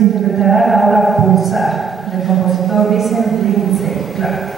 interpretará la obra Pulsar del compositor Vincent Lindsay Clark,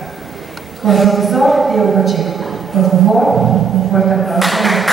con el profesor Diego Pacheco. Por favor, un fuerte aplauso.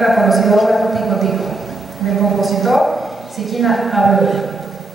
La conocida obra Tico Tico, del compositor Siquina Abreu,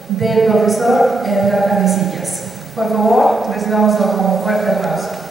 del profesor Edgar Canesillas. Por favor, recibamos con un fuerte aplauso.